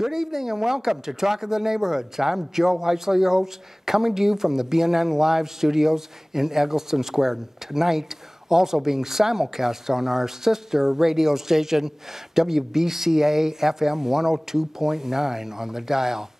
Good evening and welcome to Talk of the Neighborhoods. I'm Joe Heisler, your host, coming to you from the BNN Live studios in Egleston Square. Tonight, also being simulcast on our sister radio station, WBCA FM 102.9 on the dial.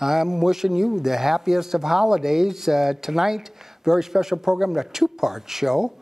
I'm wishing you the happiest of holidays. Uh, tonight, very special program, a two-part show.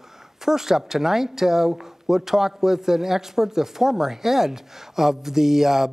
First up tonight, uh, we'll talk with an expert, the former head of the uh,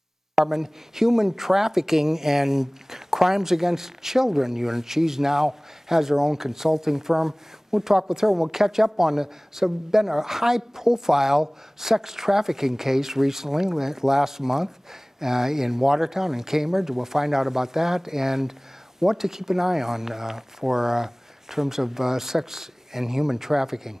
Department Human Trafficking and Crimes Against Children unit. She's now has her own consulting firm. We'll talk with her and we'll catch up on it. So, been a high profile sex trafficking case recently, last month, uh, in Watertown and Cambridge. We'll find out about that and what to keep an eye on uh, for uh, terms of uh, sex and human trafficking.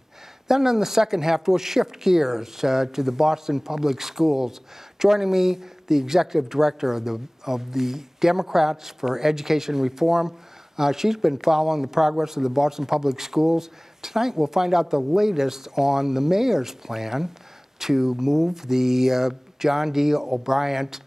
Then in the second half, we'll shift gears uh, to the Boston Public Schools. Joining me the executive director of the, of the Democrats for Education Reform. Uh, she's been following the progress of the Boston Public Schools. Tonight, we'll find out the latest on the mayor's plan to move the uh, John D. O'Bryant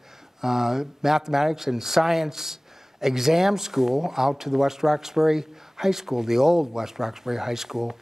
uh, Mathematics and Science Exam School out to the West Roxbury High School, the old West Roxbury High School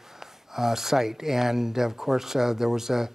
uh, site. And of course, uh, there was a,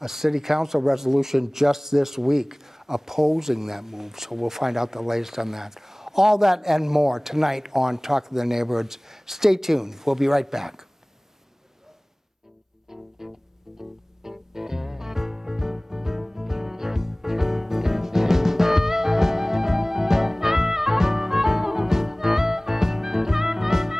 a city council resolution just this week opposing that move. So we'll find out the latest on that. All that and more tonight on Talk of the Neighborhoods. Stay tuned. We'll be right back.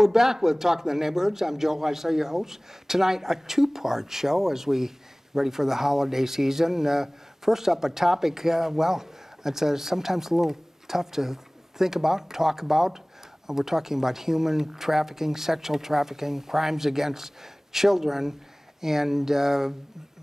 We're back with Talking the Neighborhoods. I'm Joe Heisler, your host. Tonight, a two-part show as we ready for the holiday season. Uh, first up, a topic, uh, well, it's uh, sometimes a little tough to think about, talk about. Uh, we're talking about human trafficking, sexual trafficking, crimes against children, and uh,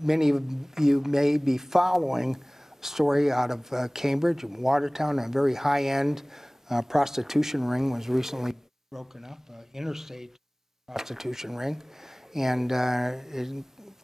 many of you may be following a story out of uh, Cambridge Watertown, a very high-end prostitution ring was recently broken up, interstate prostitution ring, and uh,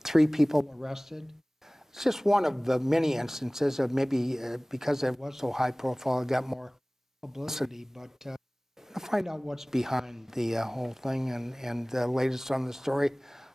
three people arrested. It's just one of the many instances of maybe uh, because it was so high profile, it got more publicity. But uh, to find out what's behind the uh, whole thing and, and the latest on the story,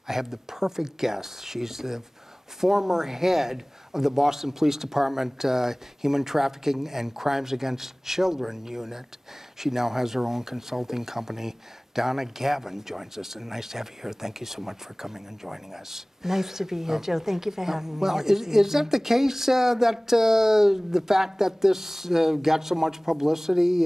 I have the perfect guest. She's the former head of the Boston Police Department uh, Human Trafficking and Crimes Against Children Unit. She now has her own consulting company. Donna Gavin joins us, and nice to have you here. Thank you so much for coming and joining us. Nice to be here, uh, Joe. Thank you for having uh, me. Well, is, is, that the case uh, that uh, the fact that this uh, got so much publicity,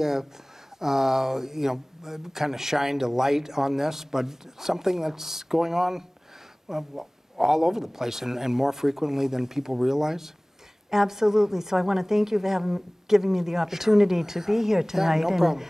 you know, kind of shined a light on this, but something that's going on all over the place and, and more frequently than people realize? Absolutely. So I want to thank you for having, giving me the opportunity to be here tonight. Yeah, no and problem.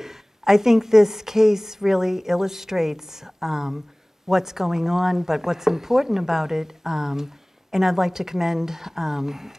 I think this case really illustrates um, what's going on, but what's important about it, um, and I'd like to commend um,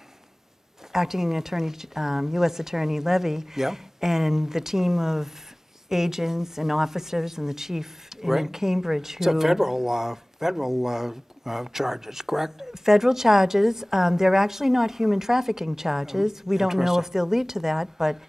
Acting Attorney, U.S. Um, Attorney Levy yeah. and the team of agents and officers and the chief in. Cambridge. Who, it's a federal uh, federal uh, uh, charges, correct? Federal charges, um, they're actually not human trafficking charges. We don't know if they'll lead to that, but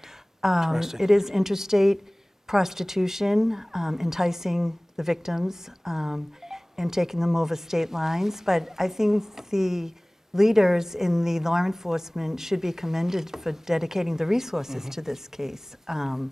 um, it is interstate prostitution, um, enticing the victims um, and taking them over state lines. But I think the leaders in the law enforcement should be commended for dedicating the resources Mm-hmm. to this case. Um,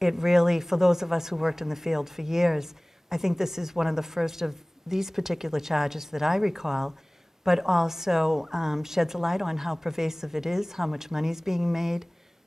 It really, for those of us who worked in the field for years, I think this is one of the first of these particular charges that I recall, but also um, sheds a light on how pervasive it is, how much money is being made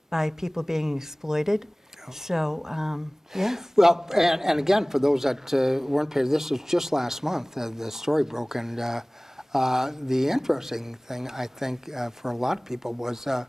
by people being exploited. So, um, yes. Well, and, and again, for those that uh, weren't paid, this was just last month, uh, the story broke, and uh, uh, the interesting thing, I think, uh, for a lot of people was uh,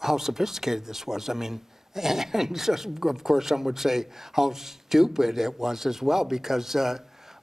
how sophisticated this was. I mean, and of course, some would say how stupid it was as well, because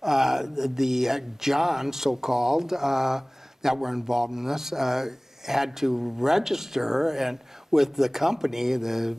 uh, the uh, John, so-called, uh, that were involved in this, uh, had to register and with the company, the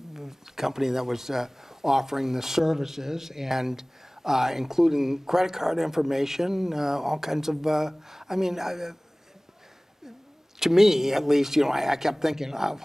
company that was uh, offering the services, and including credit card information, all kinds of. I mean, to me, at least, you know, I, I kept thinking, how,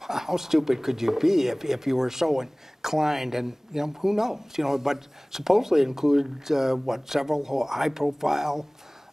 how stupid could you be if, if you were so inclined? And, you know, who knows? You know, but supposedly it included, uh, what, several high profile,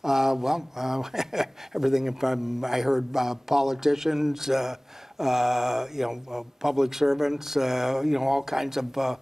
uh, well, uh, everything from, I heard uh, politicians, uh, uh, you know, uh, public servants, uh, you know, all kinds of uh,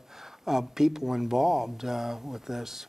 uh, people involved uh, with this.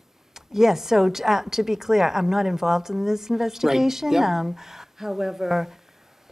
Yes, so t- uh, to be clear, I'm not involved in this investigation. Right. yeah. Um, However,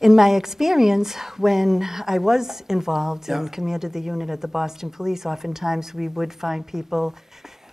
in my experience, when I was involved Yeah. and commanded the unit at the Boston Police, oftentimes we would find people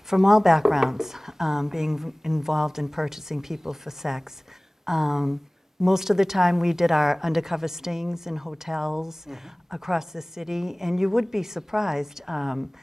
from all backgrounds um, being involved in purchasing people for sex. Um, Most of the time, we did our undercover stings in hotels across the city, and you would be surprised. Um,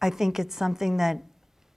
I think it's something that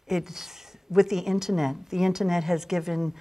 it's with the internet. The internet has given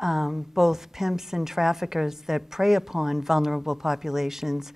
um, both pimps and traffickers that prey upon vulnerable populations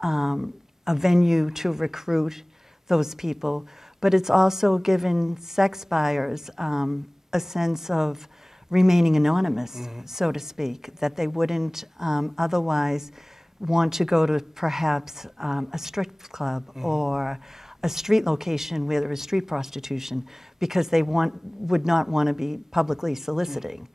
um, a venue to recruit those people. But it's also given sex buyers um, a sense of remaining anonymous, so to speak, that they wouldn't um, otherwise want to go to perhaps um, a strip club or a street location where there is street prostitution because they want, would not want to be publicly soliciting.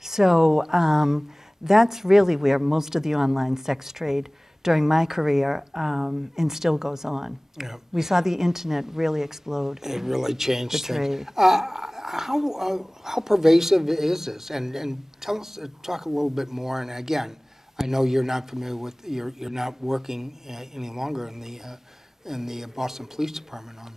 So um, that's really where most of the online sex trade during my career um, and still goes on. Yeah. We saw the internet really explode. It really changed The things. trade. Uh, how, uh, how pervasive is this? And, and tell us, uh, talk a little bit more. And again, I know you're not familiar with, you're, you're not working uh, any longer in the, uh, in the Boston Police Department on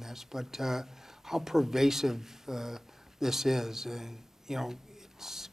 this, but uh, how pervasive uh, this is. And, you know, it's,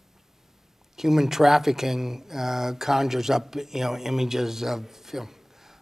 human trafficking uh, conjures up, you know, images of, you know,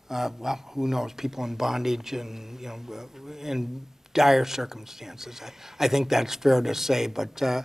uh, well, who knows, people in bondage and, you know, uh, in dire circumstances. I, I think that's fair to say, but, uh,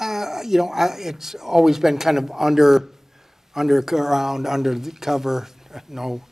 uh, you know, I, it's always been kind of under, underground, under the cover, no,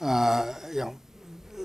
uh, you know,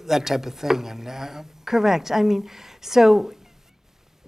that type of thing. And Correct. I mean, so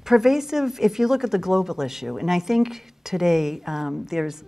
pervasive, if you look at the global issue, and I think today um, there's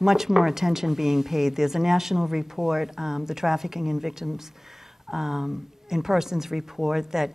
much more attention being paid. There's a national report, um, the Trafficking in Victims um, in Persons report, that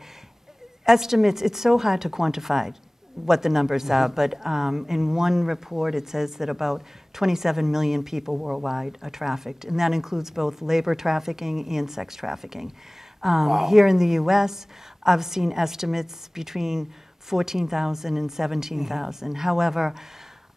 estimates, it's so hard to quantify what the numbers are, but um, in one report it says that about 27 million people worldwide are trafficked, and that includes both labor trafficking and sex trafficking. Um, Wow. Here in the US, I've seen estimates between 14,000 and 17,000. However,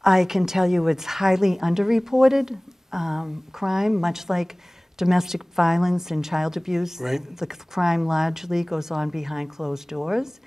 I can tell you it's highly underreported um, crime, much like domestic violence and child abuse. Right. The crime largely goes on behind closed doors.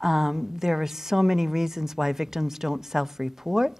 Um, there are so many reasons why victims don't self report.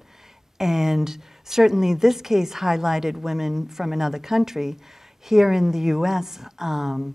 And certainly, this case highlighted women from another country. Here in the US, um,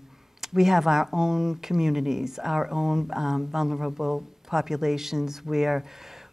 we have our own communities, our own um, vulnerable populations where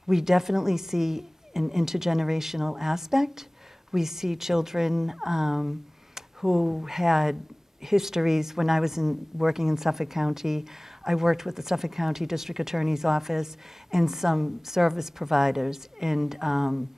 we definitely see an intergenerational aspect. We see children um, who had histories. When I was in, working in Suffolk County, I worked with the Suffolk County District Attorney's Office and some service providers. And um,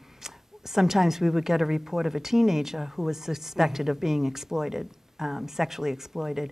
sometimes we would get a report of a teenager who was suspected of being exploited, um, sexually exploited.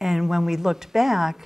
And when we looked back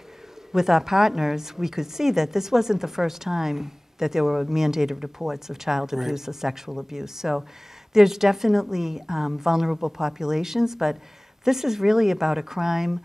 with our partners, we could see that this wasn't the first time that there were mandated reports of child Right. abuse or sexual abuse. So there's definitely um, vulnerable populations, but this is really about a crime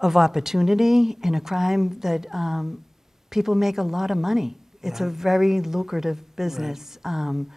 of opportunity and a crime that um, people make a lot of money. It's a very lucrative business. Um,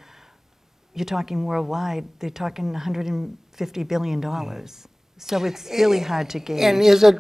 you're talking worldwide, they're talking $150 billion. So it's really hard to gauge. And is it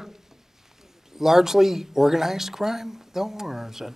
largely organized crime, though, or is it?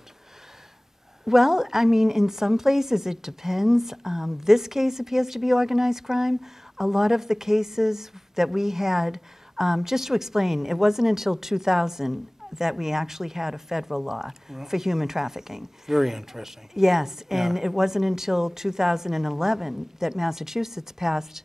Well, I mean, in some places it depends. Um, this case appears to be organized crime. A lot of the cases that we had, um, just to explain, it wasn't until 2000 that we actually had a federal law for human trafficking. Very interesting. Yes, and Yeah. it wasn't until 2011 that Massachusetts passed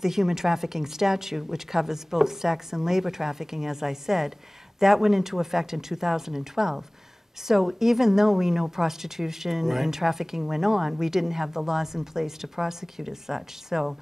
the human trafficking statute, which covers both sex and labor trafficking, as I said. That went into effect in 2012. So even though we know prostitution Right. and trafficking went on, we didn't have the laws in place to prosecute as such. So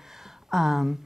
um,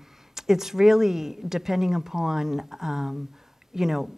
it's really depending upon, um, you know,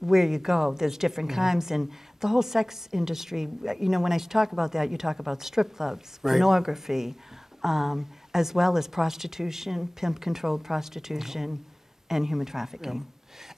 where you go. There's different Mm-hmm. kinds, and the whole sex industry. You know, when I talk about that, you talk about strip clubs, Right. pornography, um, as well as prostitution, pimp-controlled prostitution, and human trafficking.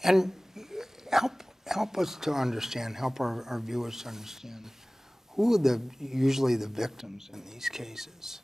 And help, help us to understand, help our, our viewers to understand, who are the, usually the victims in these cases?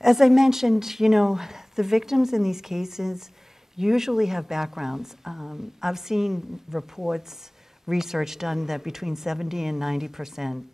As I mentioned, you know, the victims in these cases usually have backgrounds. Um, I've seen reports, research done that between 70 and 90 percent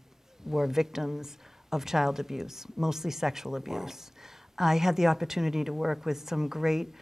were victims of child abuse, mostly sexual abuse. I had the opportunity to work with some great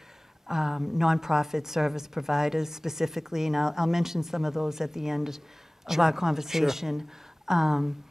um, nonprofit service providers specifically, and I'll, I'll mention some of those at the end of our Sure, sure. conversation. Um,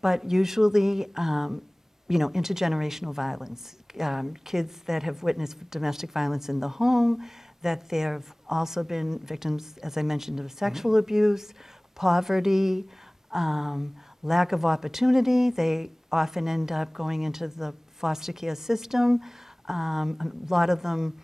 but usually, um, you know, intergenerational violence, um, kids that have witnessed domestic violence in the home, that they've also been victims, as I mentioned, of sexual abuse, poverty, um, lack of opportunity. They often end up going into the foster care system. Um, a lot of them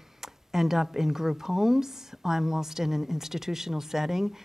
end up in group homes, almost in an institutional setting,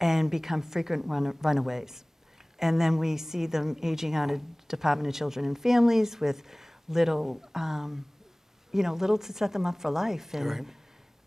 and become frequent run- runaways. And then we see them aging out of Department of Children and Families with little, um, you know, little to set them up for life. And Right.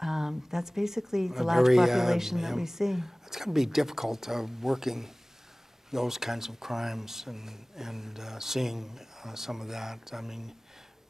um, that's basically the A large very, uh, population that yeah. we see. It's going to be difficult uh, working those kinds of crimes and, and uh, seeing uh, some of that. I mean,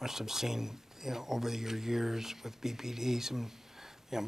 must have seen, you know, over your years with BPD, some, you know,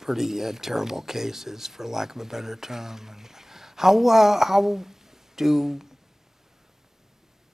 pretty uh, terrible cases, for lack of a better term. And how, uh, how do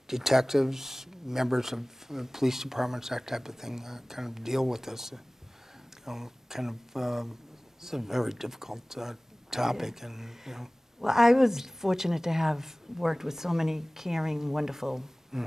detectives, members of uh, police departments, that type of thing, uh, kind of deal with this? You know, kind of, um, it's a very difficult uh, topic, and you know, Well, I was fortunate to have worked with so many caring, wonderful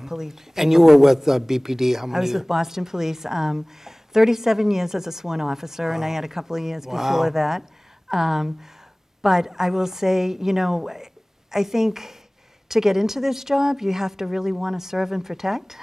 police. Mm-hmm. and you were with uh, BPD. How many? I was with Boston Police, um, 37 years as a sworn officer, and I had a couple of years Wow. before that. Um, But I will say, you know, I think to get into this job, you have to really want to serve and protect.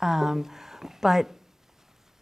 Um, But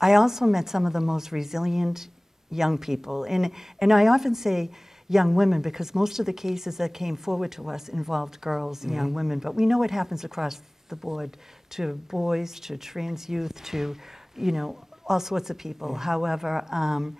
I also met some of the most resilient young people. And, and I often say young women because most of the cases that came forward to us involved girls and young women. But we know it happens across the board to boys, to trans youth, to, you know, all sorts of people. However, um,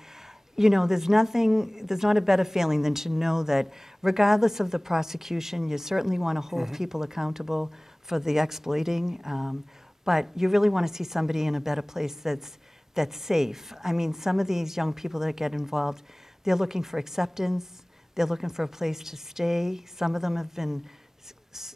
you know, there's nothing, there's not a better feeling than to know that regardless of the prosecution, you certainly want to hold people accountable for the exploiting, um, but you really want to see somebody in a better place that's, that's safe. I mean, some of these young people that get involved, they're looking for acceptance, they're looking for a place to stay. Some of them have been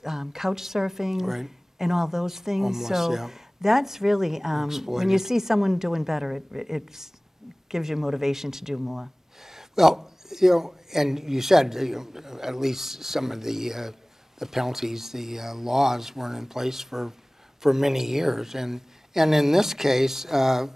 um, couch surfing Right. And all those things. Homeless, so yeah. that's really, um, when you see someone doing better, it, it gives you motivation to do more. Well, you know, and you said you know, at least some of the uh, the penalties, the uh, laws weren't in place for for many years, and and in this case, uh,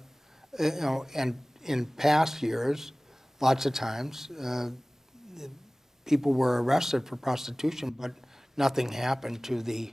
you know, and in past years, lots of times, uh, people were arrested for prostitution, but nothing happened to the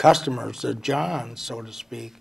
customers, the Johns, so to speak.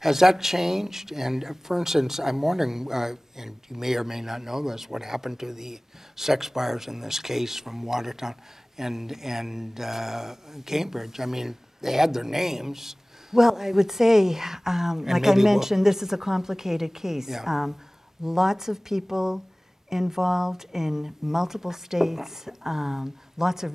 Has that changed? And uh, for instance, I'm wondering, uh, and you may or may not know this, what happened to the sex buyers in this case from Watertown and, and uh, Cambridge? I mean, they had their names. Well, I would say, um, like I maybe we'll- mentioned, this is a complicated case. Yeah. Um, Lots of people involved in multiple states, um, lots of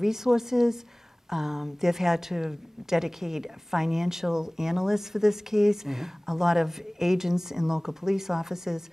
resources. Um, They've had to dedicate financial analysts for this case, a lot of agents in local police offices.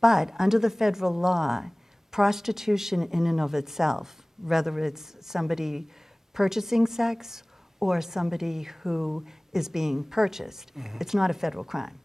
But under the federal law, prostitution in and of itself, whether it's somebody purchasing sex or somebody who is being purchased, it's not a federal crime.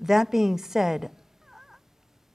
That being said,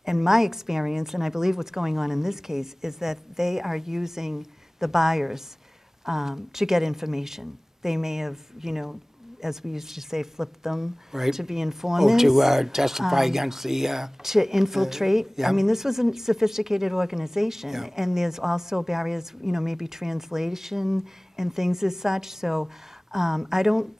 in my experience, and I believe what's going on in this case, is that they are using the buyers um, to get information. They may have, you know, as we used to say, flipped them Right. to be Oh, informants, to uh, testify against the, uh, to infiltrate. yeah. I mean, this was a sophisticated organization, Yeah. and there's also barriers, you know, maybe translation and things as such. So um, I don't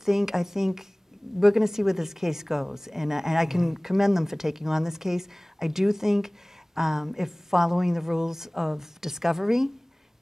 think, I think we're going to see where this case goes, and, I- and I can Mm-hmm. commend them for taking on this case. I do think um, if following the rules of discovery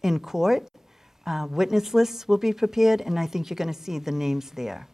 in court, uh, witness lists will be prepared, and I think you're going to see the names there.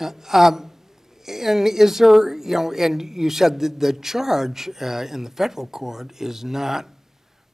and is there, you know, and you said that the charge uh, in the federal court is not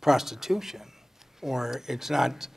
prostitution, or it's not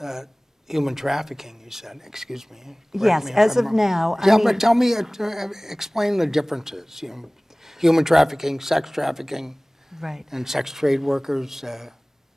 uh, human trafficking, you said, excuse me. Yes, me as I'm of wrong. now, I mean- but tell me, uh, uh, explain the differences, you know, human trafficking, sex trafficking, Right. and sex trade workers.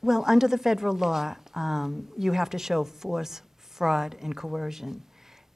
Well, under the federal law, um, you have to show force, fraud, and coercion.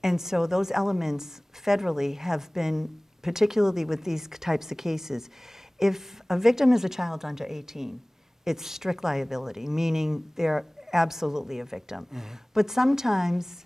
And so those elements federally have been, particularly with these types of cases, if a victim is a child under 18, it's strict liability, meaning they're absolutely a victim. But sometimes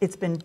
it's been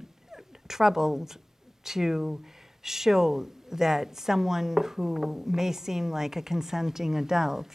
troubled to show that someone who may seem like a consenting adult,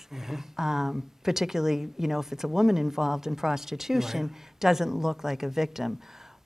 um, particularly you know if it's a woman involved in prostitution, doesn't look like a victim.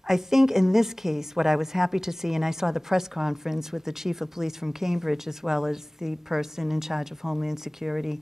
I think in this case, what I was happy to see, and I saw the press conference with the chief of police from Cambridge as well as the person in charge of Homeland Security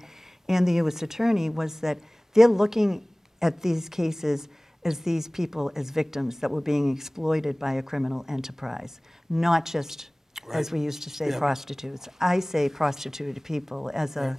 and the U.S. Attorney, was that they're looking at these cases as these people as victims that were being exploited by a criminal enterprise, not just, as we used to say, Yeah. prostitutes. I say prostituted people, as a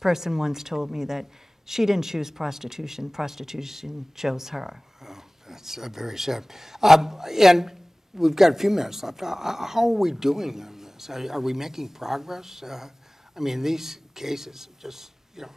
person once told me that she didn't choose prostitution, prostitution chose her. Oh, That's uh, very sad. Um, And we've got a few minutes left. Uh, How are we doing on this? Are are we making progress? Uh, I mean, these cases, just, you know.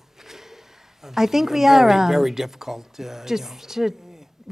I think we very, are. um, Very difficult, uh, you know. Just to,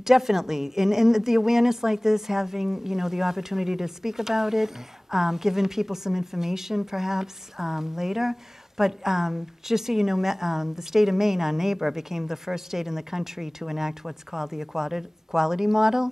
definitely, and, and the awareness like this, having, you know, the opportunity to speak about it, um, giving people some information perhaps um, later. But um, just so you know, um, the state of Maine, our neighbor, became the first state in the country to enact what's called the equality, model.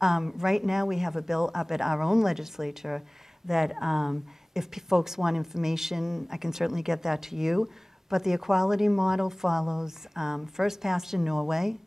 Um, right now, we have a bill up at our own legislature that um, if p- folks want information, I can certainly get that to you. But the equality model follows um, first passed in Norway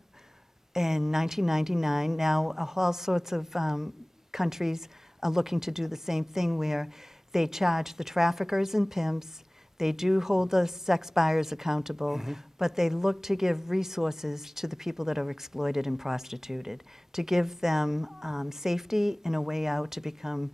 in 1999. Now, uh, all sorts of um, countries are looking to do the same thing where they charge the traffickers and pimps. They do hold the sex buyers accountable, but they look to give resources to the people that are exploited and prostituted, to give them um, safety and a way out to become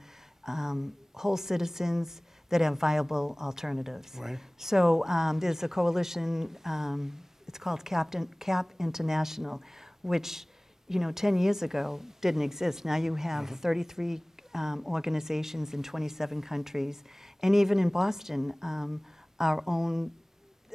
um, whole citizens that have viable alternatives. Right. So um, there's a coalition, um, it's called Captain, CAP International, which, you know, 10 years ago didn't exist. Now you have 33 um, organizations in 27 countries. And even in Boston, um, our own,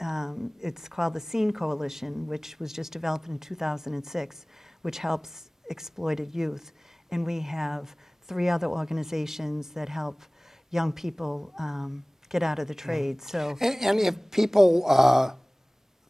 um, it's called the SEEN Coalition, which was just developed in 2006, which helps exploited youth. And we have three other organizations that help young people um, get out of the trade. So. And and if people uh,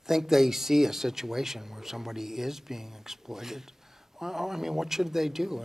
think they see a situation where somebody is being exploited, well, I mean, what should they do?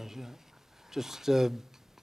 Just, uh,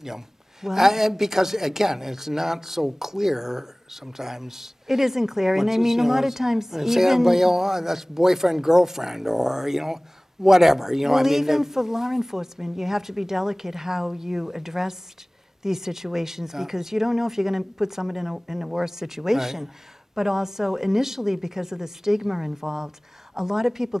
you know, Well- I- because, again, it's not so clear sometimes. It isn't clear, and I mean, a know, lot of times, and say, oh, even, you know, uh, that's boyfriend, girlfriend, or, you know, whatever, you know, I well, mean. even for law enforcement, you have to be delicate how you address these situations Yeah. because you don't know if you're going to put someone in a, in a worse situation. But also, initially, because of the stigma involved, a lot of people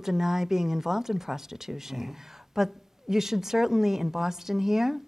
deny being involved in prostitution. Mm-hmm. But you should certainly, in Boston here,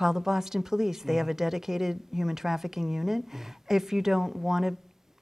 call the Boston Police. They have a dedicated human trafficking unit. If you don't want to,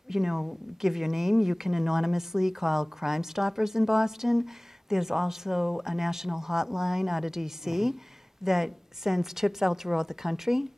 you know, give your name, you can anonymously call Crime Stoppers in Boston. There's also a national hotline out of DC that sends tips out throughout the country.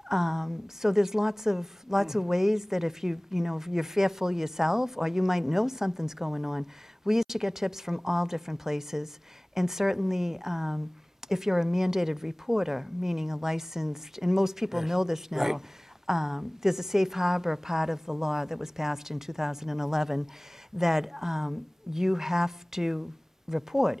Um, so there's lots of lots of ways that if you you know you're fearful yourself or you might know something's going on, we used to get tips from all different places, and certainly um, if you're a mandated reporter, meaning a licensed, and most people know this now. Right. Um, there's a safe harbor part of the law that was passed in 2011 that um, you have to report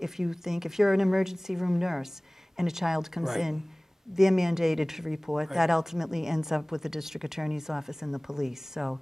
if you think if you're an emergency room nurse and a child comes Right. in they're mandated to report. Right. That ultimately ends up with the district attorney's office and the police. So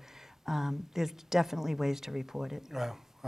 um, there's definitely ways to report it.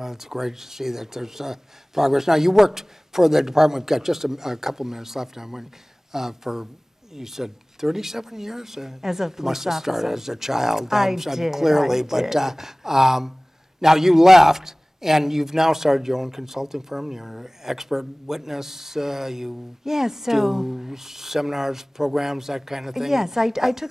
Uh, it's great to see that there's uh, progress. Now, you worked for the department, we've got just a a couple minutes left one, uh, for, you said 37 years? Uh, As a you Must have police started officer. as a child. I um, did, I Clearly, but did. uh, um, now you left, and you've now started your own consulting firm, you're an expert witness, uh, you Yeah, so. do seminars, programs, that kind of thing? Yes, I, I took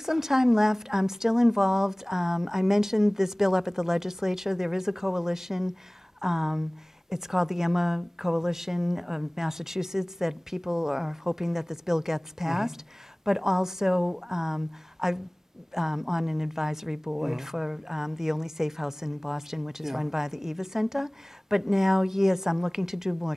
some time left. I'm still involved. Um, I mentioned this bill up at the legislature. There is a coalition. Um, it's called the Emma Coalition of Massachusetts that people are hoping that this bill gets passed. But also, um, I'm um, on an advisory board for um, the only safe house in Boston, which is Yeah. run by the Eva Center. But now, yes, I'm looking to do more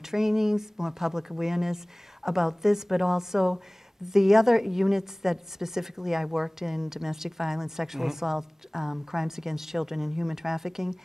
trainings, more public awareness about this, but also the other units that specifically I worked in domestic violence, sexual assault, um, crimes against children, and human trafficking.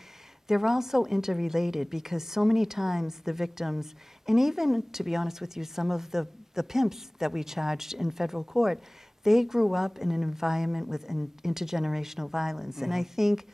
They're also interrelated because so many times the victims, and even to be honest with you, some of the, the pimps that we charged in federal court, they grew up in an environment with in, intergenerational violence. And I mm-hmm. think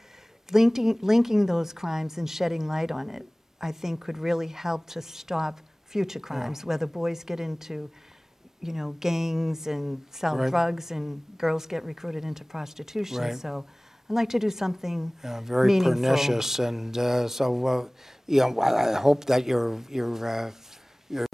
linking, linking those crimes and shedding light on it, I think could really help to stop future crimes, whether boys get into, you know, gangs and sell Right. drugs and girls get recruited into prostitution. Right. So I'd like to do something very meaningful. pernicious, and uh, so, uh, you know, I I hope that your, your, uh, your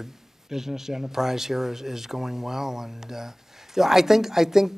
business enterprise here is, is going well, and, uh, you know, I think, I think,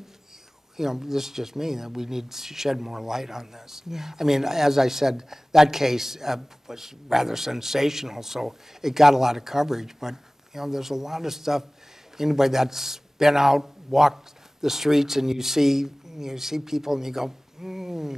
you know, this is just me, that we need to shed more light on this. Yeah. I mean, as I said, that case uh, was rather sensational, so it got a lot of coverage, but, you know, there's a lot of stuff, anybody that's been out, walked the streets, and you see, you see people, and you go, hmm,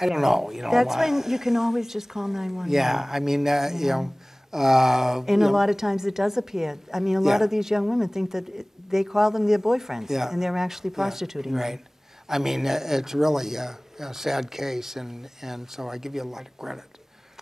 I don't know, you know. That's I- when you can always just call 911. Yeah, I mean, uh, you know, uh, And a know, lot of times it does appear. I mean, a lot Yeah. of these young women think that it, they call them their boyfriends, Yeah. and they're actually yeah, prostituting them. Right. I mean, uh, it's really a a sad case, and, and so I give you a lot of credit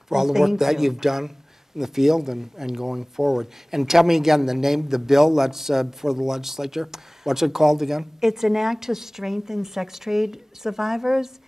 for all Well, the work that you. you've done in the field and, and going forward. And tell me again, the name, the bill that's uh, for the legislature, what's it called again? It's an act to strengthen sex trade survivors,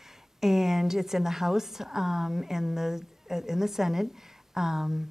and it's in the House um, and the uh, in the Senate. Um,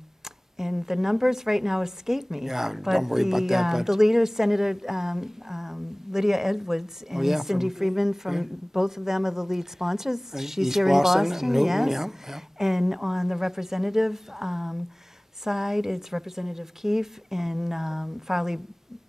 and the numbers right now escape me. Yeah, but don't worry the, about that, uh, but- the leader, Senator um, um, Lydia Edwards and Oh, yeah, Cindy from- Friedman, from yeah. both of them are the lead sponsors. Right, She's East here Boston in Boston, Newton, yes. yeah. And on the representative um, side, it's Representative Keefe and um, Farley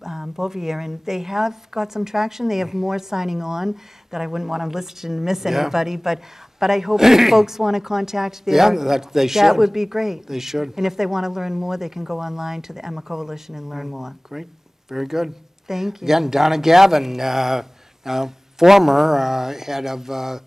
um, Bouvier, and they have got some traction. They have more signing on that I wouldn't want to list and miss Yeah. anybody, but, but I hope if folks want to contact their. Yeah, that- they That would be great. They should. And if they want to learn more, they can go online to the Emma Coalition and learn more. Great, very good. Thank you. Again, Donna Gavin, uh, uh, former uh, head of uh,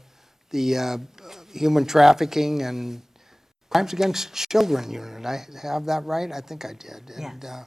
the uh, Human Trafficking and Crimes Against Children Unit. I have that right? I think I did. And, Yes.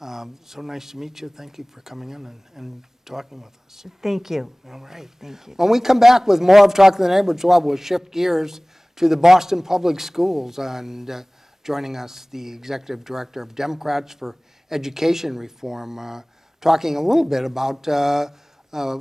uh, um, So nice to meet you. Thank you for coming in and- and talking with us. Thank you. All right. Thank you. When we come back with more of Talk to the Neighbors, well, we'll shift gears to the Boston Public Schools and uh, joining us, the Executive Director of Democrats for Education Reform, uh, talking a little bit about uh, uh,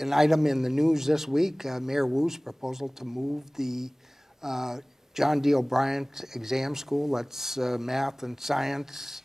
an item in the news this week, uh, Mayor Wu's proposal to move the uh, John D. O'Bryant Exam School, that's uh, math and science,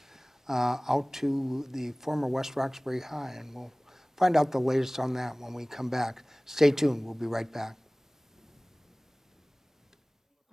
uh, out to the former West Roxbury High, and we'll Find out the latest on that when we come back. Stay tuned. We'll be right back.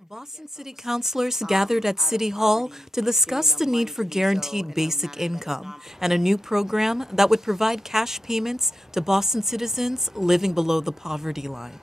Boston City councilors gathered at City Hall to discuss the need for guaranteed basic income and a new program that would provide cash payments to Boston citizens living below the poverty line.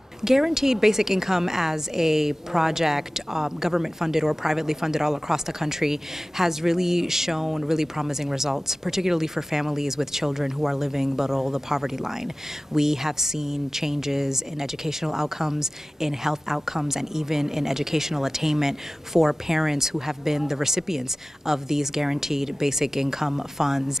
Guaranteed basic income as a project, um, government funded or privately funded all across the country, has really shown really promising results, particularly for families with children who are living below the poverty line. We have seen changes in educational outcomes, in health outcomes, and even in educational attainment for parents who have been the recipients of these guaranteed basic income funds.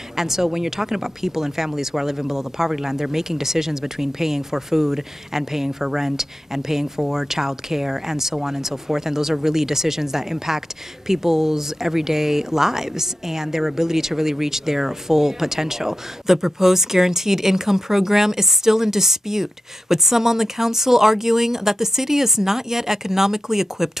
And so when you're talking about people and families who are living below the poverty line, they're making decisions between paying for food and paying for rent and paying for childcare and so on and so forth. And those are really decisions that impact people's everyday lives and their ability to really reach their full potential. The proposed guaranteed income program is still in dispute, with some on the council arguing that the city is not yet economically equipped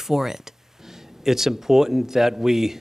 for it. It's important that we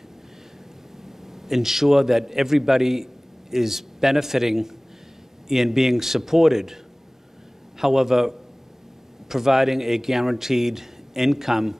ensure that everybody is benefiting in being supported. However, providing a guaranteed income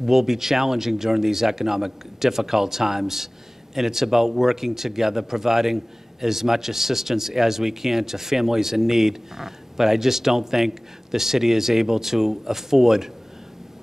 will be challenging during these economic difficult times. And it's about working together, providing as much assistance as we can to families in need. But I just don't think the city is able to afford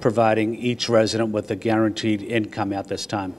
providing each resident with a guaranteed income at this time.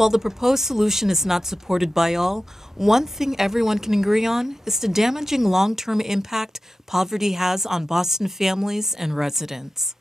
While the proposed solution is not supported by all, one thing everyone can agree on is the damaging long term impact poverty has on Boston families and residents.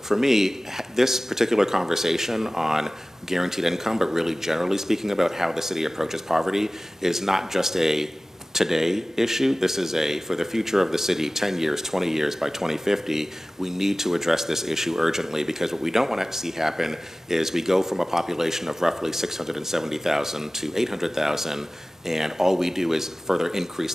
For me, this particular conversation on guaranteed income, but really generally speaking about how the city approaches poverty, is not just a today issue. This is a, for the future of the city, 10 years, 20 years, by 2050, we need to address this issue urgently because what we don't want to see happen is we go from a population of roughly 670,000 to 800,000 and all we do is further increase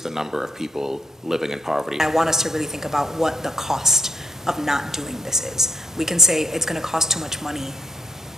the number of people living in poverty. I want us to really think about what the cost of not doing this is. We can say it's going to cost too much money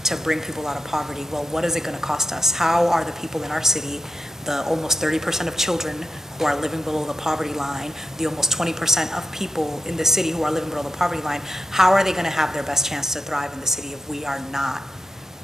to bring people out of poverty. Well, what is it going to cost us? How are the people in our city the almost 30% of children who are living below the poverty line, the almost 20% of people in the city who are living below the poverty line, how are they going to have their best chance to thrive in the city if we are not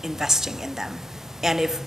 investing in them? And if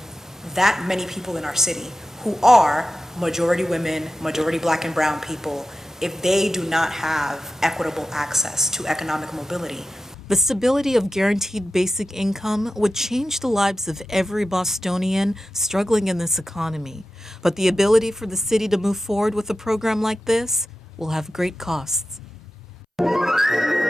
that many people in our city who are majority women, majority black and brown people, if they do not have equitable access to economic mobility, the stability of guaranteed basic income would change the lives of every Bostonian struggling in this economy. But the ability for the city to move forward with a program like this will have great costs.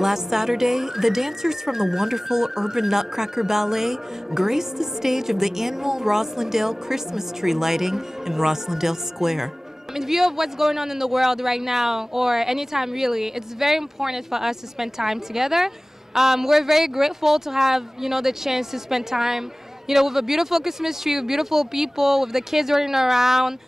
Last Saturday, the dancers from the wonderful Urban Nutcracker Ballet graced the stage of the annual Roslindale Christmas tree lighting in Roslindale Square. In view of what's going on in the world right now, or anytime really, it's very important for us to spend time together. Um, we're very grateful to have, you know, the chance to spend time, you know, with a beautiful Christmas tree, with beautiful people, with the kids running around,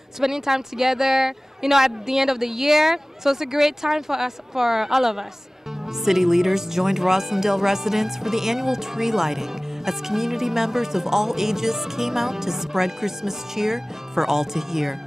spending time together, you know, at the end of the year. So it's a great time for us, for all of us. City leaders joined Roslindale residents for the annual tree lighting as community members of all ages came out to spread Christmas cheer for all to hear.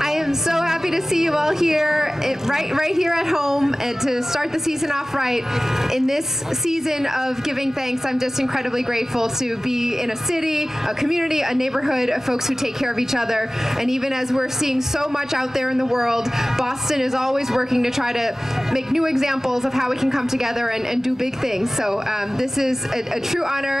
I am so happy to see you all here, right, right here at home, and to start the season off right. In this season of giving thanks, I'm just incredibly grateful to be in a city, a community, a neighborhood of folks who take care of each other. And even as we're seeing so much out there in the world, Boston is always working to try to make new examples of how we can come together and, and do big things. So um, this is a, a true honor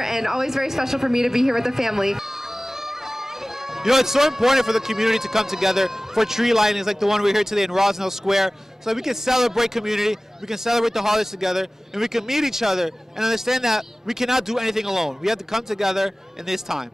and always very special for me to be here with the family. You know, it's so important for the community to come together for tree lightings like the one we're here today in Roslindale Square so that we can celebrate community, we can celebrate the holidays together, and we can meet each other and understand that we cannot do anything alone. We have to come together in this time.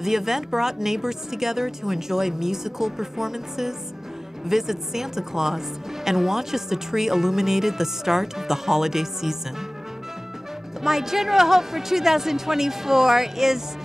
The event brought neighbors together to enjoy musical performances, visit Santa Claus, and watch as the tree illuminated the start of the holiday season. My general hope for 2024 is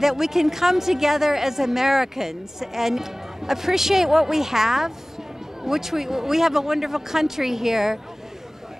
that we can come together as Americans and appreciate what we have, which we, we have a wonderful country here,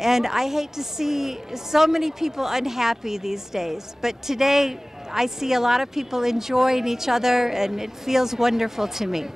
And I hate to see so many people unhappy these days. But today, I see a lot of people enjoying each other, and it feels wonderful to me.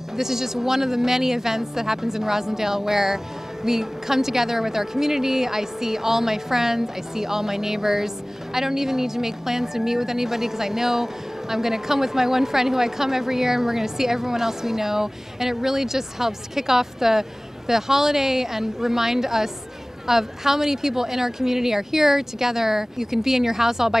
This is just one of the many events that happens in Roslindale where we come together with our community. I see all my friends, I see all my neighbors. I don't even need to make plans to meet with anybody because I know I'm going to come with my one friend who I come every year and we're going to see everyone else we know. And it really just helps kick off the, the holiday and remind us of how many people in our community are here together. You can be in your house all by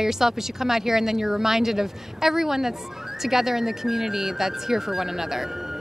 yourself, but you come out here and then you're reminded of everyone that's together in the community that's here for one another.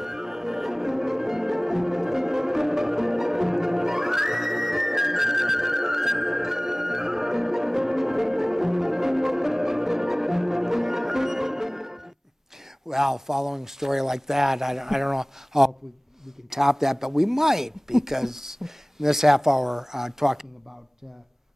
Well, following a story like that, I don't, I don't know how we, we can top that, but we might because in this half hour, uh, talking about uh,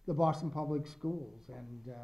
the Boston Public Schools. And uh,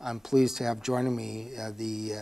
I'm pleased to have joining me uh, the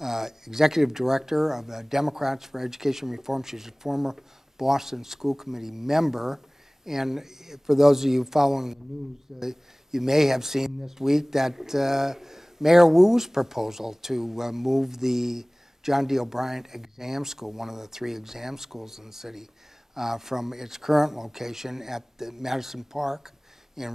uh, uh, Executive Director of uh, Democrats for Education Reform. She's a former Boston School Committee member. And for those of you following the news, uh, you may have seen this week that uh, Mayor Wu's proposal to uh, move the John D. O'Bryant Exam School, one of the three exam schools in the city, uh, from its current location at the Madison Park in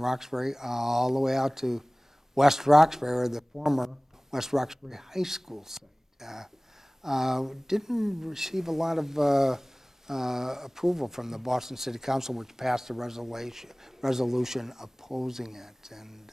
Roxbury uh, all the way out to West Roxbury, or the former West Roxbury High School site. Uh, uh, didn't receive a lot of uh, uh, approval from the Boston City Council, which passed a resolution, resolution opposing it. And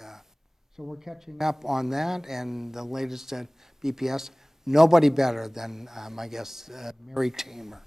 so we're catching up on that and the latest at BPS. Nobody better than uh, my guest, uh, Mary Tamer.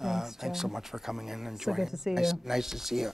Uh, Thanks, Thanks so much for coming in and joining. So good to see Nice- you. Nice to see you.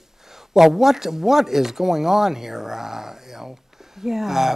Well, what, what is going on here, uh, you know? Yeah. Uh,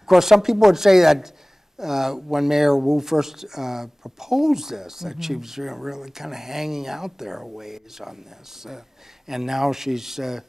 Of course, some people would say that uh, when Mayor Wu first uh, proposed this, that she Mm-hmm. was re- really kind of hanging out there a ways on this. uh, And now she's, uh,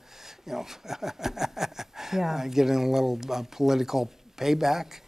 you know, Yeah. getting a little uh, political payback.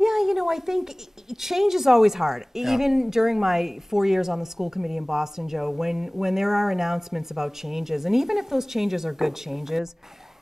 Yeah, you know, I think change is always hard. Even during my four years on the school committee in Boston, Joe, when, when there are announcements about changes, and even if those changes are good changes,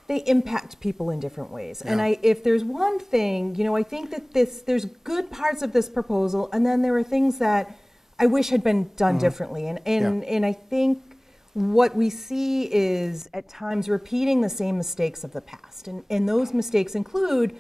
they impact people in different ways. And I, if there's one thing, you know, I think that this, there's good parts of this proposal, and then there are things that I wish had been done mm-hmm. differently. And, and, and I think what we see is at times repeating the same mistakes of the past. And, and those mistakes include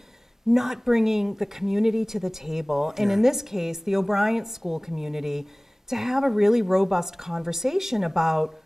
not bringing the community to the table, and in this case, the O'Bryant school community, to have a really robust conversation about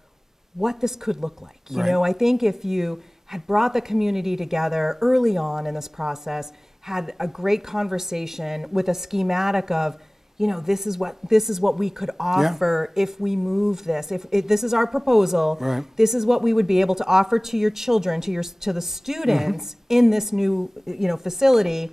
what this could look like. You Right. know, I think if you had brought the community together early on in this process, had a great conversation with a schematic of, you know, this is what this is what we could offer if we move this. If, if this is our proposal, Right. this is what we would be able to offer to your children, to your to the students mm-hmm. in this new, you know, facility.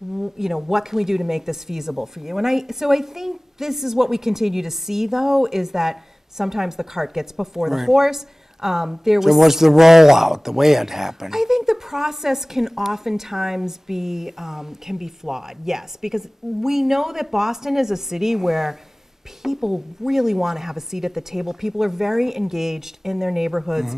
You know, what can we do to make this feasible for you? And I so I think this is what we continue to see though is that sometimes the cart gets before the Right. horse. Um, there So was the rollout, the way it happened? I think the process can oftentimes be um, can be flawed. Yes, because we know that Boston is a city where people really want to have a seat at the table. People are very engaged in their neighborhoods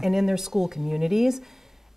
and in their school communities,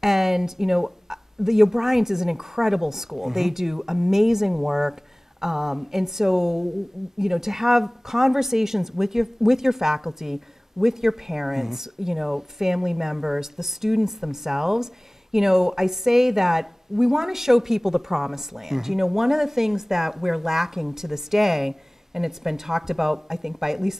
and you know, the O'Bryant's is an incredible school. They do amazing work. Um, and so, you know, to have conversations with your with your faculty, with your parents, mm-hmm. you know, family members, the students themselves, you know, I say that we want to show people the promised land. Mm-hmm. You know, one of the things that we're lacking to this day, and it's been talked about, I think, by at least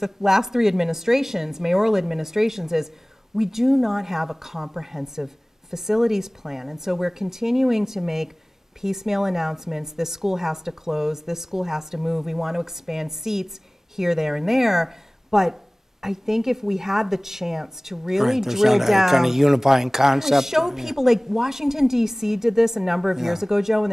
the last three administrations, mayoral administrations, is we do not have a comprehensive facilities plan. And so we're continuing to make piecemeal announcements. This school has to close, this school has to move, we want to expand seats here, there, and there. But I think if we had the chance to really Right, drill down. Kind of unifying Yeah, concept. Show people like Washington D.C. did this a number of years ago, Joe, and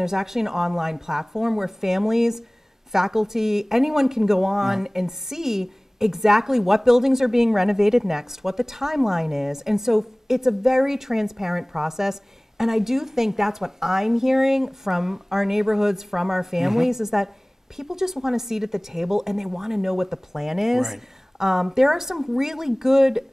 there's actually an online platform where families, faculty, anyone can go on and see exactly what buildings are being renovated next, what the timeline is, and so it's a very transparent process. And I do think that's what I'm hearing from our neighborhoods, from our mm-hmm. families, is that people just want a seat at the table and they want to know what the plan is. Right. Um, there are some really good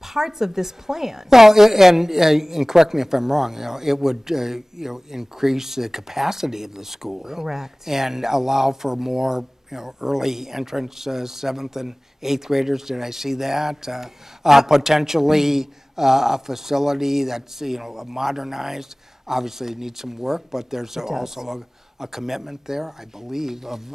parts of this plan. Well, i- and, uh, and correct me if I'm wrong, you know, it would, uh, you know, increase the capacity of the school. Correct. And allow for more, you know, early entrance, uh, seventh and eighth graders, did I see that? Uh, uh, Potentially uh, a facility that's, you know, modernized, obviously it needs some work, but there's It also a, commitment there, I believe, of,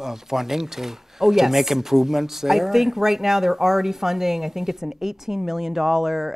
of funding to, Oh, to yes. make improvements there. I think right now they're already funding, I think it's an $18 million,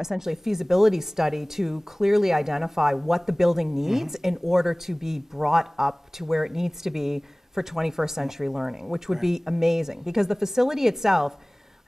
essentially a feasibility study to clearly identify what the building Mm-hmm. needs in order to be brought up to where it needs to be for 21st century learning, which would be amazing. Because the facility itself,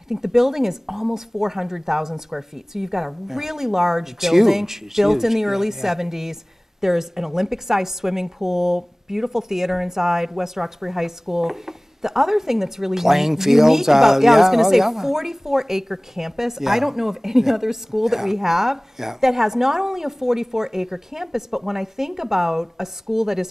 I think the building is almost 400,000 square feet. So you've got a really large It's building huge. It's built in huge. the Yeah, early yeah. 70s. There's an Olympic-sized swimming pool, beautiful theater inside West Roxbury High School. The other thing that's really Playing unique fields, about, uh, yeah, I was going to oh, say yeah. 44 acre campus. Yeah. I don't know of any other school that we have Yeah. that has not only a 44 acre campus, but when I think about a school that is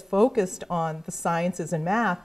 focused on the sciences and math,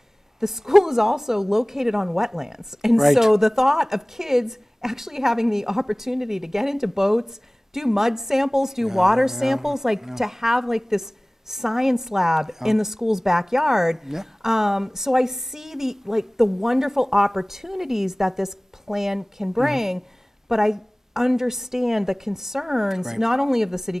the school is also located on wetlands. And Right. so the thought of kids actually having the opportunity to get into boats, do mud samples, do water samples, like to have like this science lab in the school's backyard. Yeah. Um, so I see the like the wonderful opportunities that this plan can Mm-hmm. bring, but I understand the concerns Right. not only of the city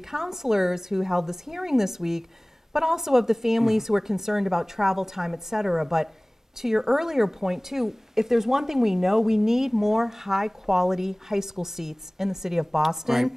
councilors who held this hearing this week, but also of the families Mm-hmm. who are concerned about travel time, et cetera. But to your earlier point too, if there's one thing we know, we need more high quality high school seats in the city of Boston. Right.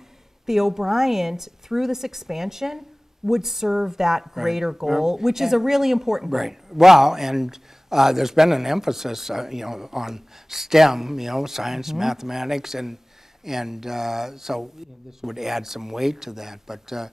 The O'Bryant, through this expansion, would serve that greater goal, which is a really important goal. Right. Well, and uh, there's been an emphasis, uh, you know, on STEM, you know, science, Mm-hmm. mathematics, and and uh, so this would add some weight to that. But uh,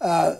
uh,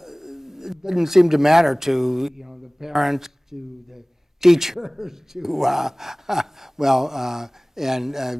it didn't seem to matter to you know the parents, to the teachers, to uh, well, uh, and uh,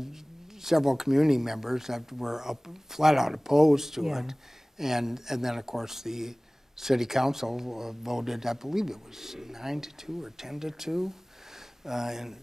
several community members that were up, flat out opposed to Yeah. it, and and then of course the city council uh, voted, I believe it was nine to two or 10 to two, uh, in,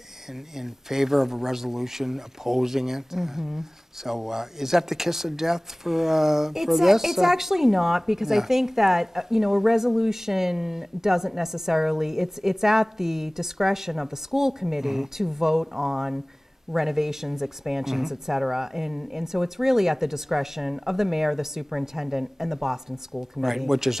in, in favor of a resolution opposing it. Mm-hmm. So uh, is that the kiss of death for, uh, for It's, a- this? it's Uh, actually not, because I think that, uh, you know, a resolution doesn't necessarily, it's, it's at the discretion of the school committee Mm-hmm. to vote on renovations, expansions, Mm-hmm. et cetera. And, and so it's really at the discretion of the mayor, the superintendent, and the Boston School Committee. Right, which is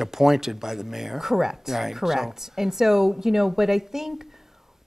appointed by the mayor. Correct, Right, so- correct. And so, you know, but I think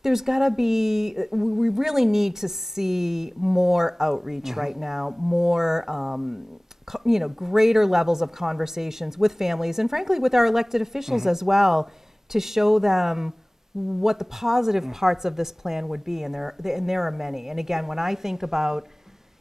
there's got to be, we we really need to see more outreach Mm-hmm. right now, more, um, co- you know, greater levels of conversations with families and frankly with our elected officials Mm-hmm. as well to show them what the positive Mm. parts of this plan would be. And there, and there are many. And again, when I think about,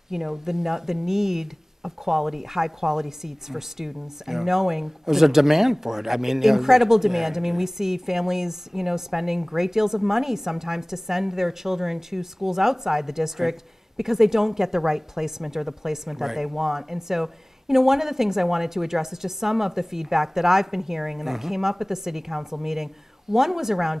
you know, the, the need of quality, high quality seats for students and Mm. Yeah. knowing There's the a demand for it. I mean, you know, incredible yeah, demand. I mean, we see families, you know, spending great deals of money sometimes to send their children to schools outside the district because they don't get the right placement or the placement that Right. they want. And so, you know, one of the things I wanted to address is just some of the feedback that I've been hearing and that came up at the city council meeting. One was around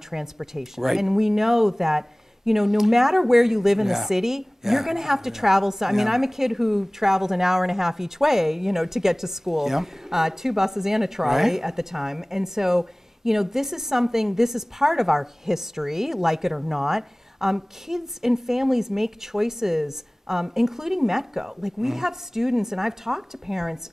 transportation. Right. And we know that, you know, no matter where you live in the city, Yeah. you're going to have to travel. So, I mean, I'm a kid who traveled an hour and a half each way, you know, to get to school. Yeah. Uh, two buses and a trolley Right. at the time. And so, you know, this is something, this is part of our history, like it or not. Um, kids and families make choices, um, including Metco. Like we have students, and I've talked to parents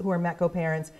who are Metco parents,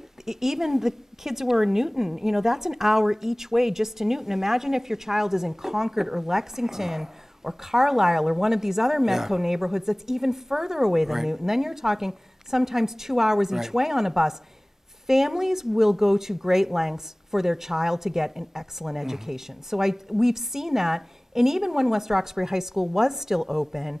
even the kids who are in Newton, you know, that's an hour each way just to Newton. Imagine if your child is in Concord or Lexington or Carlisle or one of these other Yeah. Neighborhoods that's even further away than Right. Newton. Then you're talking sometimes two hours each Right. way on a bus. Families will go to great lengths for their child to get an excellent Mm-hmm. education. So I, we've seen that, and even when West Roxbury High School was still open,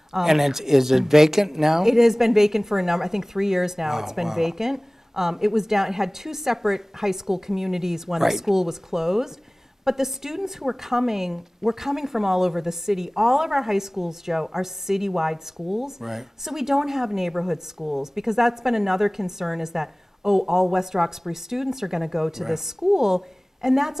um, And it's, is it vacant now? it has been vacant for a number, I think three years now. It's been wow. vacant. Um, it was down. It had two separate high school communities when Right. the school was closed. But the students who were coming were coming from all over the city. All of our high schools, Joe, are citywide schools. Right. So we don't have neighborhood schools because that's been another concern is that, oh, all West Roxbury students are going to go to this school. And that's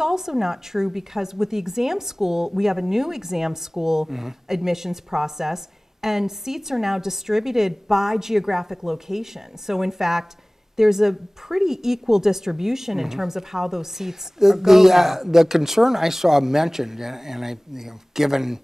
also not true because with the exam school, we have a new exam school admissions process. And seats are now distributed by geographic location. So in fact, there's a pretty equal distribution in terms of how those seats The, the, uh, the concern I saw mentioned, and I, you know, given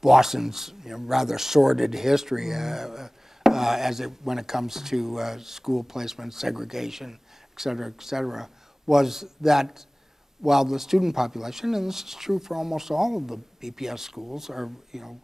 Boston's you know, rather sordid history uh, uh, as it, when it comes to uh, school placement, segregation, et cetera, et cetera, was that while the student population, and this is true for almost all of the BPS schools, are, you know,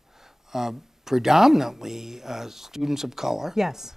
uh, predominantly uh, students of color Yes.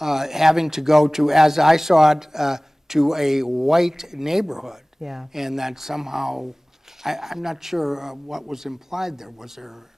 Uh, having to go to, as I saw it, uh, to a white neighborhood. Yeah. And that somehow, I, I'm not sure uh, what was implied there. Was there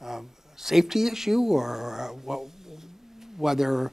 a safety issue or uh, what, whether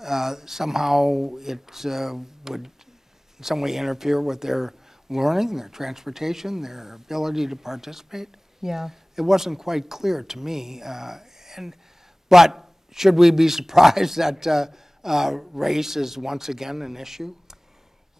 uh, somehow it uh, would in some way interfere with their learning, their transportation, their ability to participate? Yeah. it wasn't quite clear to me. Uh, and, but should we be surprised that uh, uh, race is once again an issue?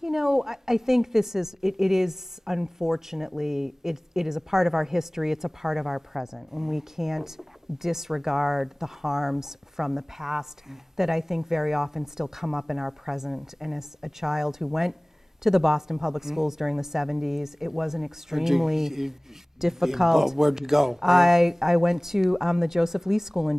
You know, I, I think this is, it, it is unfortunately, it, it is a part of our history, it's a part of our present, and we can't disregard the harms from the past that I think very often still come up in our present. And as a child who went to the Boston Public Schools during the 70s, it was an extremely you- difficult. Where'd you go? I, I went to um, the Joseph Lee School in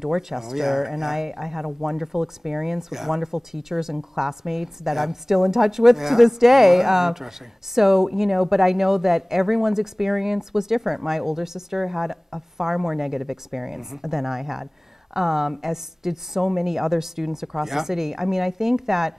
Dorchester, Oh, yeah, and yeah. I, I had a wonderful experience with Yeah. wonderful teachers and classmates that Yeah. I'm still in touch with Yeah. to this day. Wow, Um, interesting. So, you know, but I know that everyone's experience was different. My older sister had a far more negative experience Mm-hmm. than I had, um, as did so many other students across Yeah. the city. I mean, I think that,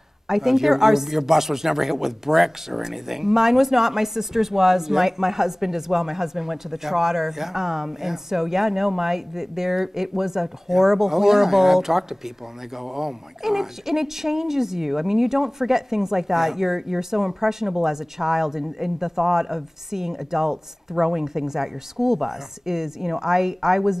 I Uh, think your, there are. your, your bus was never hit with bricks or anything. Mine was not. My sister's was. Yeah. My my husband as well. My husband went to the Yeah, Trotter, yeah, um, yeah. and so yeah, no, my th- there it was a horrible, Oh, yeah, horrible. I've talked to people and they go, oh my God. and it, and it changes you. I mean, you don't forget things like that. Yeah. You're you're so impressionable as a child, and, and the thought of seeing adults throwing things at your school bus is, you know, I I was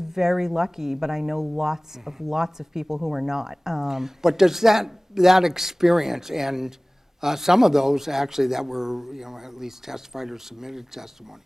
very lucky, but I know lots Mm-hmm. of lots of people who are not. Um, But does that that experience and uh, some of those actually that were you know at least testified or submitted testimony,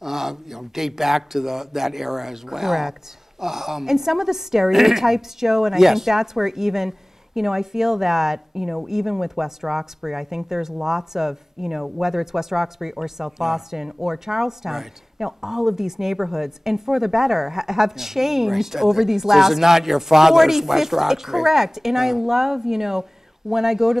uh, you know, date back to the that era as well. Correct. and some of the stereotypes, Joe, and I Um, Yes. think that's where even, you know, I feel that, you know, even with West Roxbury, I think there's lots of, you know, whether it's West Roxbury or South Boston or Charlestown, Right. you know, all of these neighborhoods, and for the better, ha- have changed right. over these This is last not your father's 40, West 50 Roxbury. Correct. And I love, you know, when I go to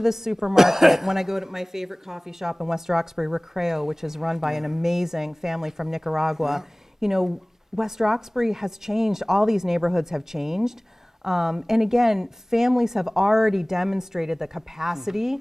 the supermarket, when I go to my favorite coffee shop in West Roxbury, Recreo, which is run by an amazing family from Nicaragua, you know, West Roxbury has changed. All these neighborhoods have changed. Um, and again, families have already demonstrated the capacity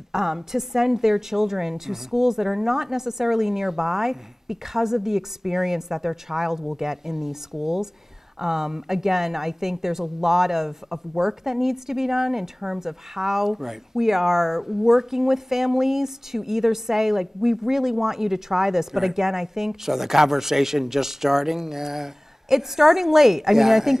um, to send their children to schools that are not necessarily nearby because of the experience that their child will get in these schools. Um, again, I think there's a lot of, of work that needs to be done in terms of how Right. we are working with families to either say, like, we really want you to try this. But Right. again, I think So the conversation just starting. Uh, it's starting late. I mean, Yeah, I think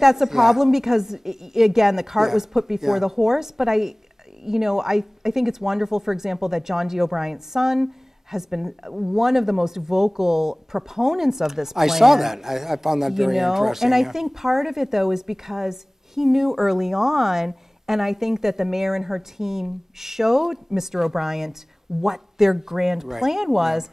that's a yeah. problem because, i- i- again, the cart Yeah, was put before yeah. the horse. But I, you know, I, I think it's wonderful, for example, that John D. O'Bryant's son has been one of the most vocal proponents of this I plan. saw that. I, I found that you very know, interesting. and I yeah. think part of it though is because he knew early on, and I think that the mayor and her team showed Mr. O'Bryant what their grand Right, plan was.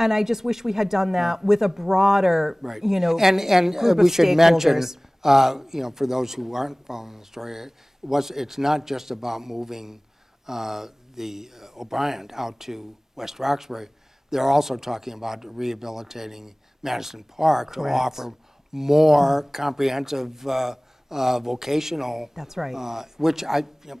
And I just wish we had done that with a broader, Right. you know, and and uh, we should mention, uh, you know, for those who aren't following the story, it was it's not just about moving uh, the uh, O'Bryant out to West Roxbury. They're also talking about rehabilitating Madison Park Correct. to offer more comprehensive uh, uh, vocational. That's right. Uh, which I you know,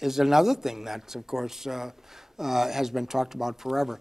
is another thing that's of course uh, uh, has been talked about forever.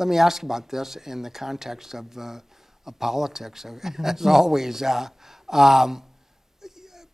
Let me ask about this in the context of, uh, of politics, as always. Uh, um,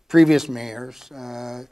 previous mayors, uh,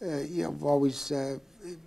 uh, you know, have always uh,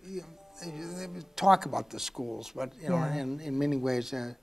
you know, they, they would talk about the schools, but you know, Yeah. in, in many ways, uh,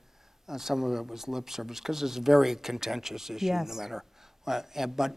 uh, some of it was lip service because it's a very contentious issue, Yes. no matter. What, and, but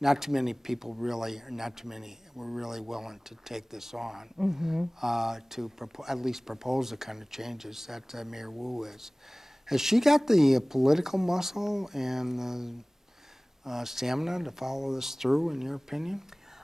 not too many people really, or not too many, were really willing to take this on Mm-hmm. uh, to propo- at least propose the kind of changes that uh, Mayor Wu is. Has she got the uh, political muscle and uh, stamina to follow this through, in your opinion?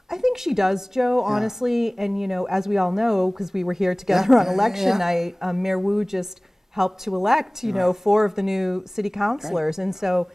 I think she does, Joe, honestly. And, you know, as we all know, because we were here together Yeah, on yeah, election yeah. night, um, Mayor Wu just helped to elect, you know, four of the new city councilors. And so.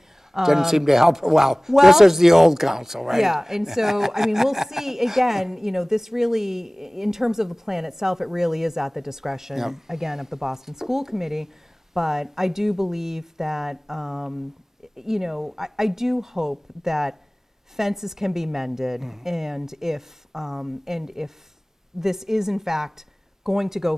Didn't seem to help, well, this Um, is the old council, right? Yeah, and so, I mean, we'll see, again, you know, this really, in terms of the plan itself, it really is at the Yep. discretion, again, of the Boston School Committee. But I do believe that, um, you know, I, I do hope that fences can be mended. And if, um, and if this is in fact going to go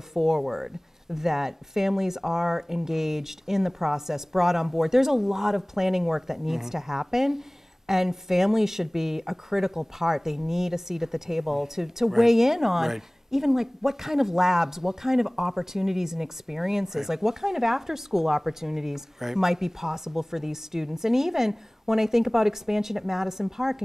forward, that families are engaged in the process, brought on board. There's a lot of planning work that needs to happen, and families should be a critical part. They need a seat at the table to, to weigh in on right. even like what kind of labs, what kind of opportunities and experiences, like what kind of after school opportunities Right. might be possible for these students. And even when I think about expansion at Madison Park, I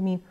mean,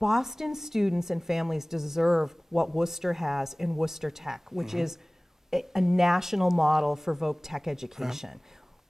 Boston students and families deserve what Worcester has in Worcester Tech, which Mm-hmm. is a, a national model for Voc Tech education.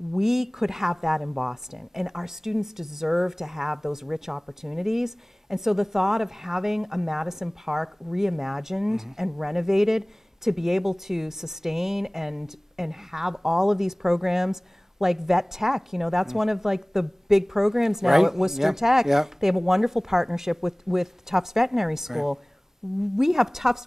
We could have that in Boston, and our students deserve to have those rich opportunities. And so the thought of having a Madison Park reimagined Mm-hmm. and renovated to be able to sustain and and have all of these programs like Vet Tech, you know, that's one of like the big programs now Mm. Right, at Worcester Tech. They have a wonderful partnership with, with Tufts Veterinary School. We have Tufts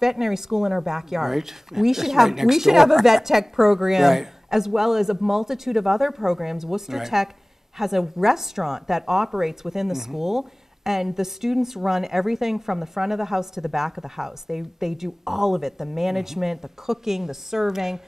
Veterinary School in our backyard. Right. We should right have next we should have a vet tech program Right. as well as a multitude of other programs. Worcester Right. Tech has a restaurant that operates within the Mm-hmm. school and the students run everything from the front of the house to the back of the house. They they do all of it, the management, the cooking, the serving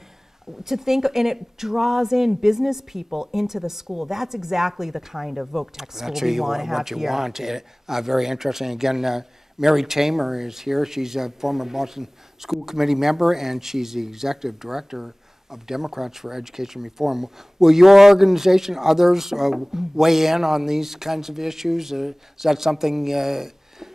to think and it draws in business people into the school. That's exactly the kind of Voc Tech school That's we you want to have what you here. want. Uh, Very interesting. Again, uh, Mary Tamer is here. She's a former Boston School Committee member, and she's the Executive Director of Democrats for Education Reform. Will your organization, others, uh, weigh in on these kinds of issues? Uh, Is that something uh,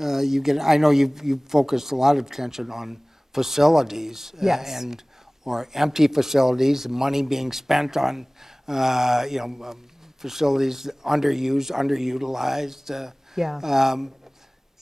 uh, you get, I know you've you've focused a lot of attention on facilities. uh, Yes. And, or empty facilities, money being spent on, uh, you know, um, facilities underused, underutilized. uh, Yeah. um,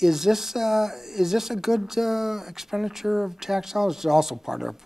Is this, uh, is this a good uh, expenditure of tax dollars? It's also part of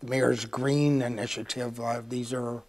the mayor's green initiative. Uh, These are,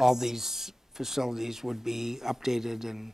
all these facilities would be updated and,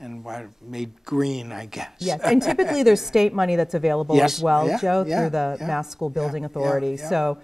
and made green, I guess. Yes, and typically there's state money that's available Yes, as well, yeah, Joe, yeah, through the yeah, Mass School Building yeah, Authority. yeah. So,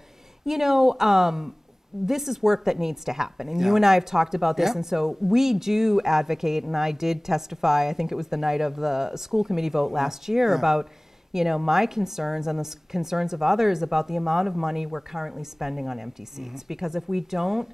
you know, um, this is work that needs to happen. And you and I have talked about this. Yeah. And so we do advocate, and I did testify, I think it was the night of the school committee vote last year yeah. about, you know, my concerns and the concerns of others about the amount of money we're currently spending on empty Mm-hmm. seats. Because if we don't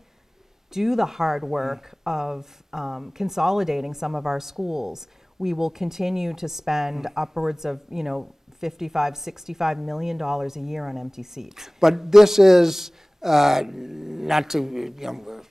do the hard work of um, consolidating some of our schools, we will continue to spend upwards of, you know, 55, 65 million dollars a year on empty seats. But this is, uh, not to, you know,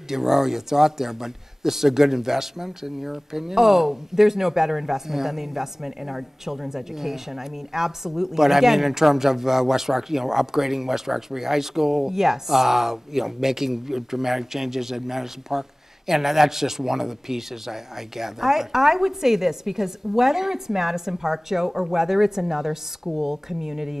derail your thought there, but this is a good investment, in your opinion? Oh, there's no better investment Yeah. than the investment in our children's education. I mean, absolutely. But And I mean, in terms of uh, West Rock, you know, upgrading West Roxbury High School. Yes. uh, You know, making dramatic changes at Madison Park. And that's just one of the pieces, I I gather. I, but- I would say this because whether it's Madison Park, Joe, or whether it's another school community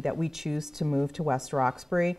that we choose to move to West Roxbury,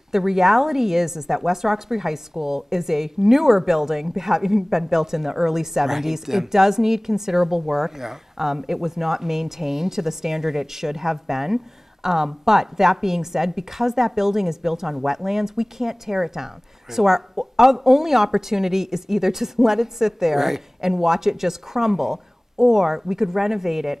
the reality is is that West Roxbury High School is a newer building, having been built in the early 70s. yeah. It does need considerable work. Yeah. Um, it was not maintained to the standard it should have been. Um, but that being said, because that building is built on wetlands, we can't tear it down. So our only opportunity is either to let it sit there Right. and watch it just crumble, or we could renovate it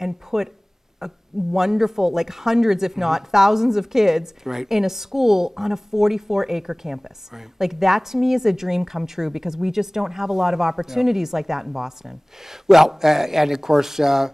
and put a wonderful, like hundreds, if not thousands of kids Mm-hmm. Right. in a school on a 44 acre campus. Right. Like that to me is a dream come true because we just don't have a lot of opportunities like that in Boston. Well, uh, and of course, uh,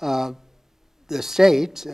uh, the state, uh,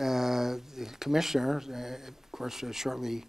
the commissioner, uh, of course, uh, shortly,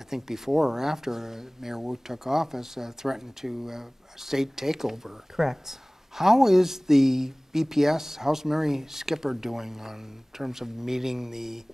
I think before or after uh, Mayor Wu took office, uh, threatened to uh, state takeover. Correct. How is the BPS, how's Mary Skipper doing on terms of meeting the,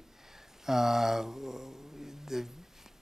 uh, the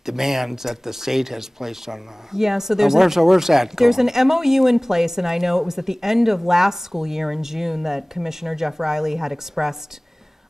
demands that the state has placed on. uh, Yeah, so uh, there's. a- where's- So where's that There's going? an MOU in place, and I know it was at the end of last school year in June that Commissioner Jeff Riley had expressed,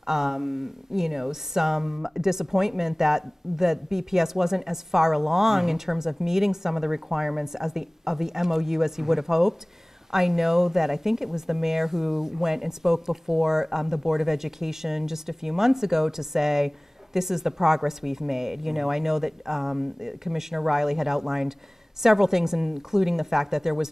um, you know, some disappointment that, that BPS wasn't as far along in terms of meeting some of the requirements as the, of the MOU as he would have hoped. I know that, I think it was the mayor who went and spoke before um, the Board of Education just a few months ago to say, this is the progress we've made. You know, I know that um, Commissioner Riley had outlined several things, including the fact that there was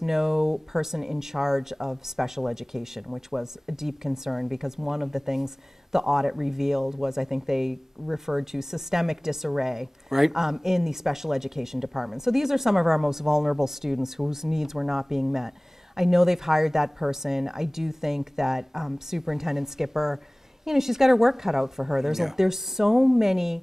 no person in charge of special education, which was a deep concern because one of the things the audit revealed was I think they referred to systemic disarray Right. um, in the special education department. So these are some of our most vulnerable students whose needs were not being met. I know they've hired that person. I do think that um, Superintendent Skipper, you know, she's got her work cut out for her. There's Yeah. a, there's so many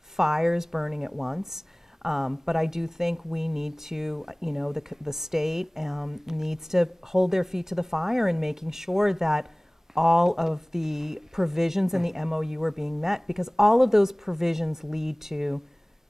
fires burning at once. Um, but I do think we need to, you know, the, the state um, needs to hold their feet to the fire in making sure that all of the provisions in the MOU are being met because all of those provisions lead to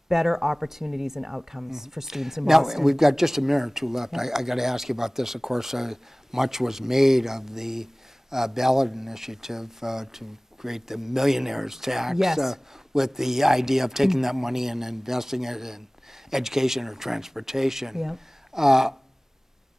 better opportunities and outcomes for students in Now, we've got just a minute or two left. I, I got to ask you about this. Of course, uh, much was made of the uh, ballot initiative uh, to create the millionaire's tax. Yes. uh, With the idea of taking that money and investing it in education or transportation. Yeah. Uh,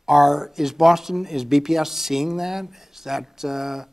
Are, is Boston, is BPS seeing that? Is that, uh,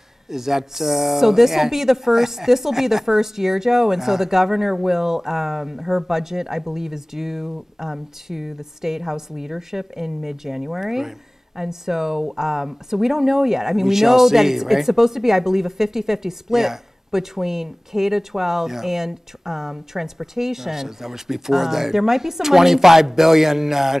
is that? uh, So this will be the first, this will be the first year, Joe, and so Uh. the governor will, um, her budget, I believe, is due um, to the State House leadership in mid-January. Right. And so, um, so we don't know yet. I mean, We we know that it's, right? it's supposed to be, I believe, a 50-50 split Yeah. Between K to 12 Yeah. and um, transportation. That was before Um, the. There might be some money. 25 billion uh,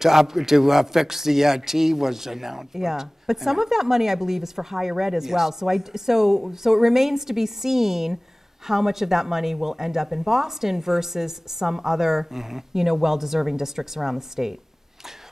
to up, to uh, fix the uh, T was announced. Yeah, but some of that money, I believe, is for higher ed as Yes. well. So I, so, so it remains to be seen how much of that money will end up in Boston versus some other, Mm-hmm. you know, well-deserving districts around the state.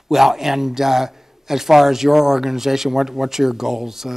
Well, and uh, as far as your organization, what, what's your goals uh,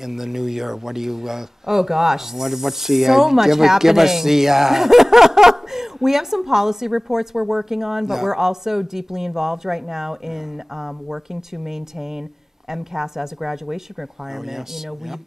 in the new year? What do you, uh, Oh, gosh. what, what's the? So uh, much give, us- Give us the, uh, We have some policy reports we're working on, but Yeah. we're also deeply involved right now in um, working to maintain MCAS as a graduation requirement. Oh, yes, You know, we, yep.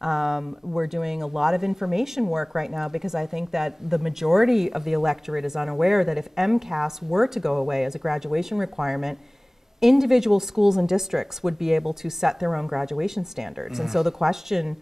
um, we're doing a lot of information work right now because I think that the majority of the electorate is unaware that if MCAS were to go away as a graduation requirement, individual schools and districts would be able to set their own graduation standards. And so the question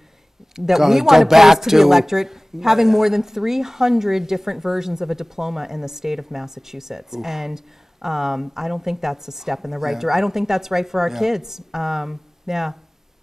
that Go- we want to pose to the electorate, having more than 300 different versions of a diploma in the state of Massachusetts. And um, I don't think that's a step in the right Yeah. direction. I don't think that's right for our Yeah. kids. Um, Yeah.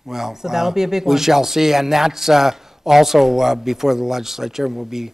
well. So that'll uh, be a big We one. shall see, and that's uh, also uh, before the legislature, and we'll be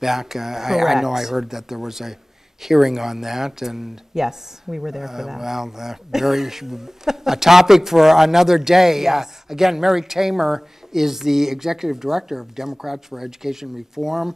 back. uh, I I know I heard that there was a hearing on that, and Yes, we were there for Uh, that. Well, uh, very, a topic for another day. Uh, Again, Mary Tamer is the Executive Director of Democrats for Education Reform,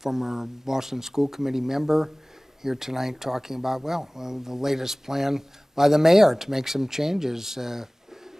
former Boston School Committee member, here tonight talking about, well, uh, the latest plan by the mayor to make some changes, uh,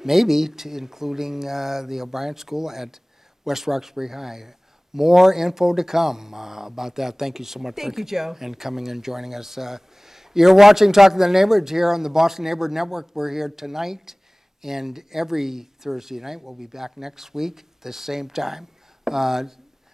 maybe to including uh, the O'Bryant School at West Roxbury High. More info to come uh, about that. Thank you so much. Thank for you, Joe. And coming and joining us. Uh, You're watching Talk to the Neighborhoods here on the Boston Neighborhood Network. We're here tonight and every Thursday night. We'll be back next week, the same time. Uh,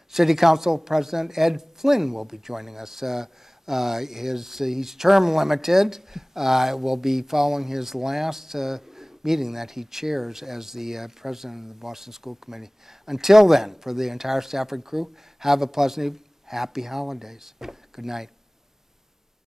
City Council President Ed Flynn will be joining us. Uh, uh, his, he's term limited. Uh, will be following his last uh, meeting that he chairs as the uh, president of the Boston School Committee. Until then, for the entire staff and crew, have a pleasant, happy holidays. Good night.